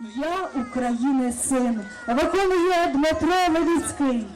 Я України син, виконує Дмитро Левіцький.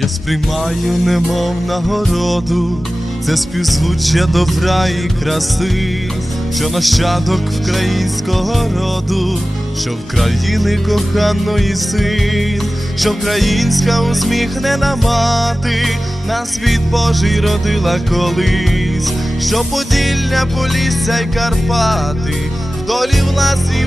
Я сприймаю немов нагороду, це співзвуччя добра і краси, що нащадок українського роду, що в країни коханої син, що українська усміхнена мати, на світ Божий родила колись, що Поділля, Полісся й Карпати, в долі власній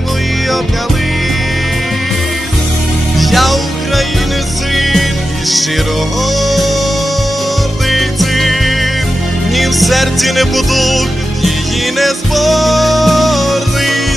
мої обнялись. І цим, ні в серці не буду, її не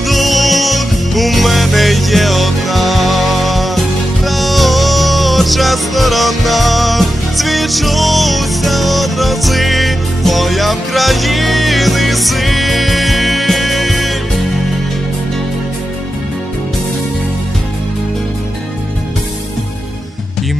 дух. У мене є одна та сторона, свічуся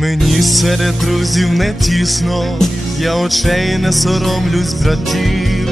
мені серед друзів не тісно, я очей не соромлюсь братів,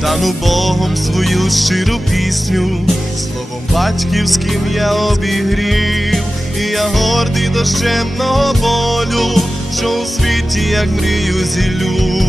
тану Богом свою щиру пісню, словом батьківським я обігрів, і я гордий до щемного болю, що у світі, як мрію зілю,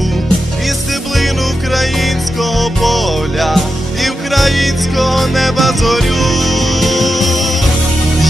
і стеблин українського поля, і українського неба зорю.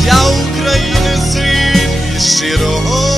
Я України син і щиро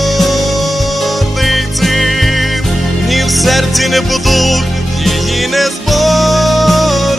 в не будуть її не зборний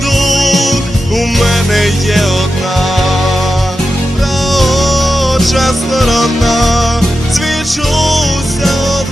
дух. У мене є одна праоча сторона, свічуся од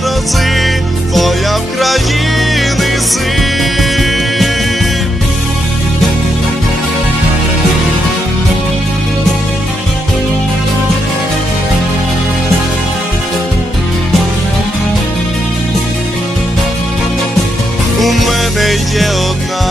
мене є одна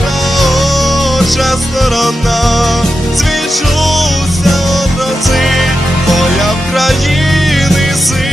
наоча сторона, свічуся од рози, твоя в країни син.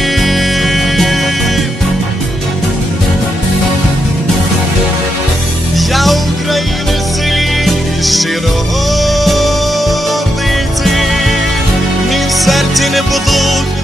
Я України син щиро гордий цим, ні в серці не будуть